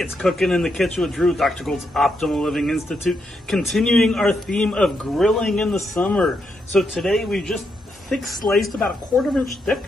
It's Cooking in the Kitchen with Drew, Dr. Gold's Optimal Living Institute, continuing our theme of grilling in the summer. So today we just thick sliced about a quarter of an inch thick,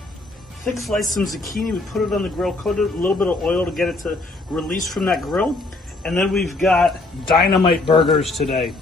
thick sliced some zucchini. We put it on the grill, coated a little bit of oil to get it to release from that grill. And then we've got dynamite burgers today.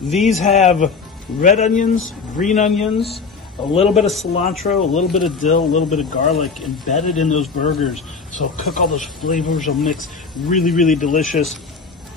These have red onions, green onions, a little bit of cilantro, a little bit of dill, a little bit of garlic embedded in those burgers. So cook all those flavors will mix really, really delicious.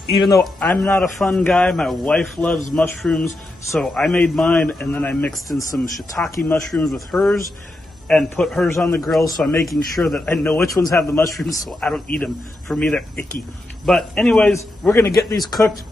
Even though I'm not a fun guy, my wife loves mushrooms, so I made mine and then I mixed in some shiitake mushrooms with hers and put hers on the grill. So I'm making sure that I know which ones have the mushrooms so I don't eat them. For me, they're icky. But anyways, we're gonna get these cooked.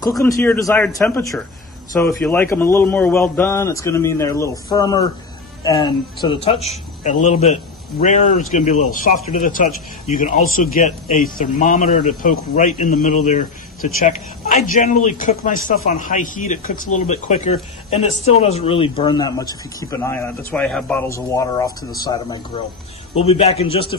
Cook them to your desired temperature. So if you like them a little more well done, it's gonna mean they're a little firmer and to the touch, a little bit rarer. It's going to be a little softer to the touch. You can also get a thermometer to poke right in the middle there to check. I generally cook my stuff on high heat. It cooks a little bit quicker, and it still doesn't really burn that much if you keep an eye on it. That's why I have bottles of water off to the side of my grill. We'll be back in just a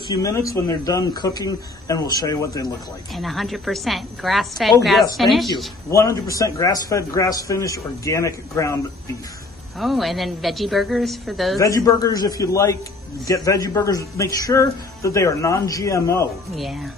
few minutes when they're done cooking, and we'll show you what they look like. And 100% grass fed, Oh, grass yes, finished. thank you. 100% grass fed, grass finished, organic ground beef. Oh, and then veggie burgers for those. Veggie burgers, if you like, get veggie burgers. Make sure that they are non GMO. Yeah.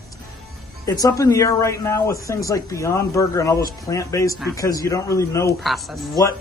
It's up in the air right now with things like Beyond Burger and all those plant based because you don't really know Processed. what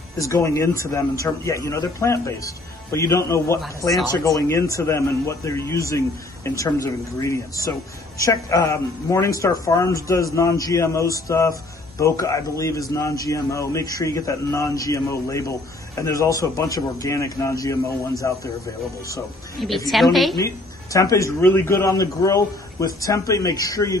is going into them in terms. Yeah, you know they're plant based, but you don't know what plants are going into them and what they're using in terms of ingredients. So check. Um, Morningstar Farms does non-GMO stuff. Boca, I believe, is non-GMO. Make sure you get that non-GMO label. And there's also a bunch of organic non-GMO ones out there available. So Maybe if you don't tempeh? eat meat, Tempeh is really good on the grill. With tempeh, make sure you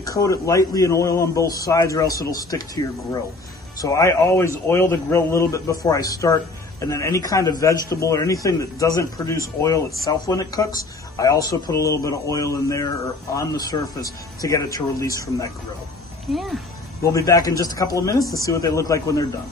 coat it lightly in oil on both sides or else it'll stick to your grill. So I always oil the grill a little bit before I start, and then any kind of vegetable or anything that doesn't produce oil itself when it cooks, I also put a little bit of oil in there or on the surface to get it to release from that grill. Yeah. We'll be back in just a couple of minutes to see what they look like when they're done.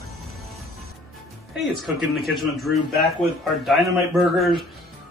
Hey, it's Cooking in the Kitchen with Drew, back with our dynamite burgers,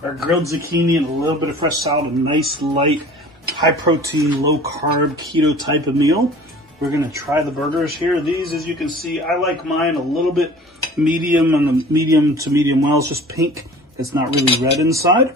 our grilled zucchini, and a little bit of fresh salad, a nice, light, high protein, low carb, keto type of meal. We're gonna try the burgers here. These, as you can see, I like mine a little bit medium and the medium to medium well. It's just pink. It's not really red inside.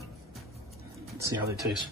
Let's see how they taste.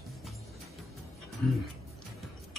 Mm.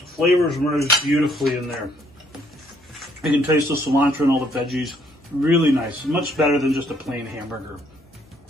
Flavors merge beautifully in there. You can taste the cilantro and all the veggies. Really nice. Much better than just a plain hamburger.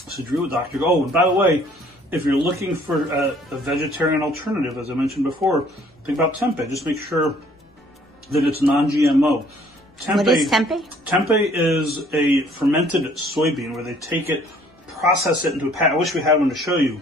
So Drew with Dr. Oh, and by the way, if you're looking for a, a vegetarian alternative, as I mentioned before, think about tempeh. Just make sure that it's non-GMO. Tempeh, What is tempeh? Tempeh is a fermented soybean where they take it, process it into a pat. I wish we had one to show you,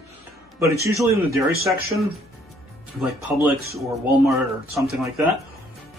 but it's usually in the dairy section, like Publix or Walmart or something like that.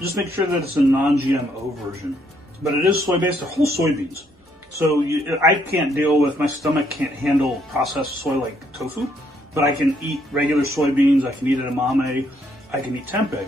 Just make sure that it's a non-GMO version. But it is soy-based, they're whole soybeans. So you, I can't deal with, my stomach can't handle processed soy like tofu, but I can eat regular soybeans, I can eat edamame, I can eat tempeh.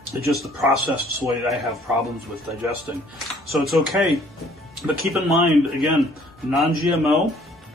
It's just the processed soy that I have problems with digesting. So it's okay, but keep in mind, again, non-GMO,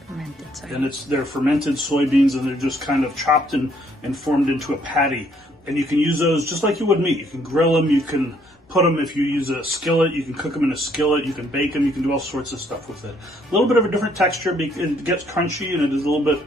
Fermented and it's they're fermented soybeans and they're just kind of chopped and, and formed into a patty. And you can use those just like you would meat. You can grill them, you can put them if you use a skillet, you can cook them in a skillet, you can bake them, you can do all sorts of stuff with it. A little bit of a different texture, it gets crunchy and it is a little bit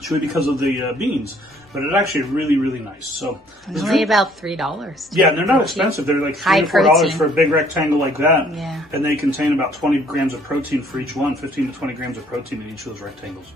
chewy because of the uh, beans, but it's actually really, really nice. So, It's only about three dollars. yeah, and they're not expensive. They're like three High to four dollars for a big rectangle like that. Yeah. And they contain about 20 grams of protein for each one, 15 to 20 grams of protein in each of those rectangles.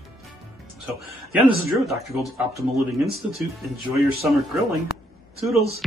So, again, this is Drew with Dr. Gold's Optimal Living Institute. Enjoy your summer grilling. Toodles.